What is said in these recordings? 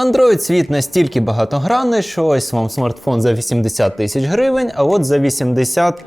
Android світ настільки багатогранний, що ось вам смартфон за 80 тисяч гривень, а от за 80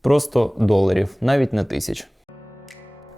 просто доларів, навіть не тисяч.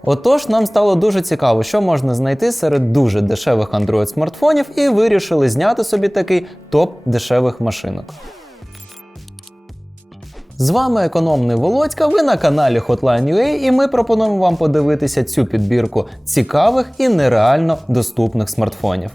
Отож, нам стало дуже цікаво, що можна знайти серед дуже дешевих Android смартфонів, і вирішили зняти собі такий топ дешевих машинок. З вами економний Володька, ви на каналі Hotline.ua і ми пропонуємо вам подивитися цю підбірку цікавих і нереально доступних смартфонів.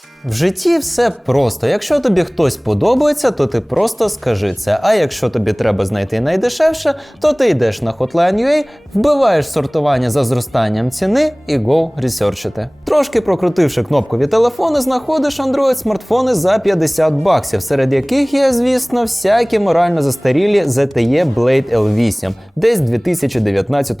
В житті все просто. Якщо тобі хтось подобається, то ти просто скажи це. А якщо тобі треба знайти найдешевше, то ти йдеш на Hotline.ua, вбиваєш сортування за зростанням ціни і go ресерчити. Трошки прокрутивши кнопкові телефони, знаходиш Android смартфони за 50 баксів, серед яких є, звісно, всякі морально застарілі ZTE Blade L8, десь 2019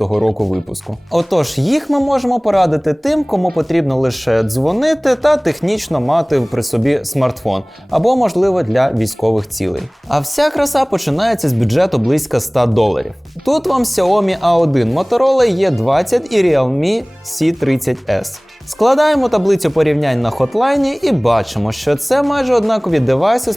року випуску. Отож, їх ми можемо порадити тим, кому потрібно лише дзвонити та технічно мати при собі смартфон, або, можливо, для військових цілей. А вся краса починається з бюджету близько 100 доларів. Тут вам Xiaomi A1, Motorola E20 і Realme C30S. Складаємо таблицю порівнянь на хотлайні і бачимо, що це майже однакові девайси з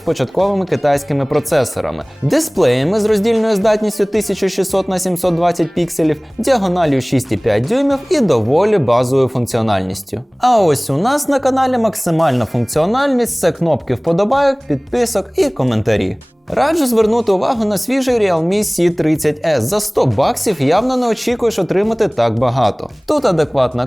початковими китайськими процесорами, дисплеями з роздільною здатністю 1600 на 720 пікселів, діагональю 6,5 дюймів і доволі базовою функціональністю. А ось у нас на каналі максимальна функціональність це кнопки вподобайок, підписок і коментарі. Раджу звернути увагу на свіжий Realme C30S. За 100 баксів явно не очікуєш отримати так багато. Тут адекватна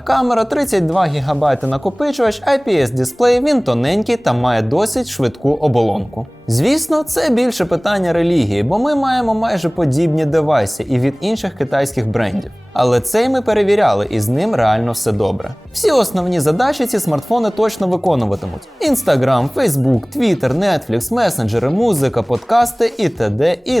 камера, 32 ГБ накопичувач, IPS дисплей, він тоненький та має досить швидку оболонку. Звісно, це більше питання релігії, бо ми маємо майже подібні девайси і від інших китайських брендів. Але цей ми перевіряли, і з ним реально все добре. Всі основні задачі ці смартфони точно виконуватимуть: Інстаграм, Фейсбук, Твіттер, Нетфлікс, месенджери, музика, подкасти і т.д. і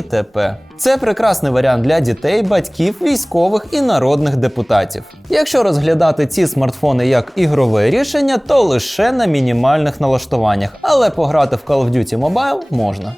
т.п. Це прекрасний варіант для дітей, батьків, військових і народних депутатів. Якщо розглядати ці смартфони як ігрове рішення, то лише на мінімальних налаштуваннях, але пограти в Call of Duty Mobile можна.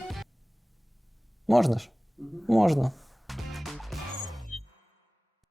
Можна ж? Можна.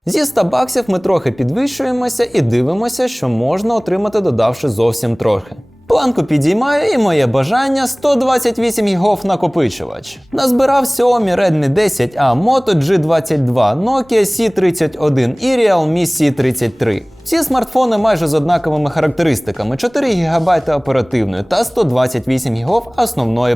Зі 100 баксів ми трохи підвищуємося і дивимося, що можна отримати, додавши зовсім трохи. Планку підіймаю і моє бажання 128 гігов накопичувач. Назбирав Xiaomi Redmi 10A, Moto G22, Nokia C31 і Realme C33. Ці смартфони майже з однаковими характеристиками: 4 ГБ оперативної та 128 ГБ основної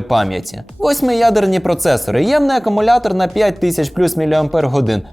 пам'яті. Восьмиядерні процесори, ємний акумулятор на 5000 плюс мАч,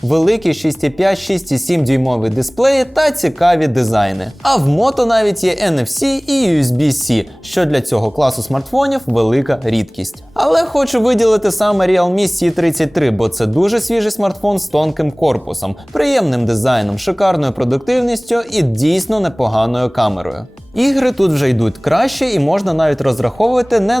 великий 6,5-6,7 дюймові дисплеї та цікаві дизайни. А в мото навіть є NFC і USB-C, що для цього класу смартфонів велика рідкість. Але хочу виділити саме Realme C33, бо це дуже свіжий смартфон з тонким корпусом, приємним дизайном, шикарною продуктивністю і дійсно непоганою камерою. Ігри тут вже йдуть краще і можна навіть розраховувати не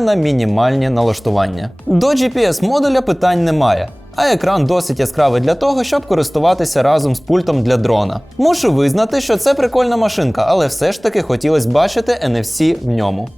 на мінімальні налаштування. До GPS модуля питань немає. А екран досить яскравий для того, щоб користуватися разом з пультом для дрона. Мушу визнати, що це прикольна машинка, але все ж таки хотілося бачити NFC в ньому.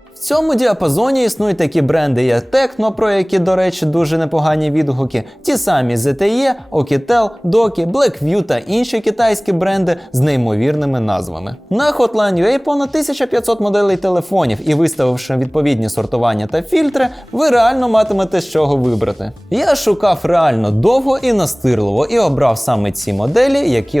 Цьому діапазоні існують такі бренди, як Tecno, про які, до речі, дуже непогані відгуки, ті самі ZTE, Okitel, Doki, Blackview та інші китайські бренди з неймовірними назвами. На Hotline.ua понад 1500 моделей телефонів, і виставивши відповідні сортування та фільтри, ви реально матимете з чого вибрати. Я шукав реально довго і настирливо і обрав саме ці моделі, які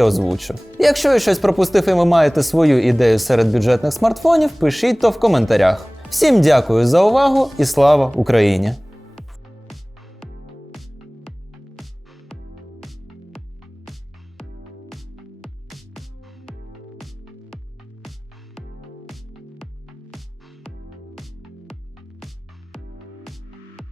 озвучу. Якщо я щось пропустив і ви маєте свою ідею серед бюджетних смартфонів, пишіть то в коментарях. Всім дякую за увагу і слава Україні!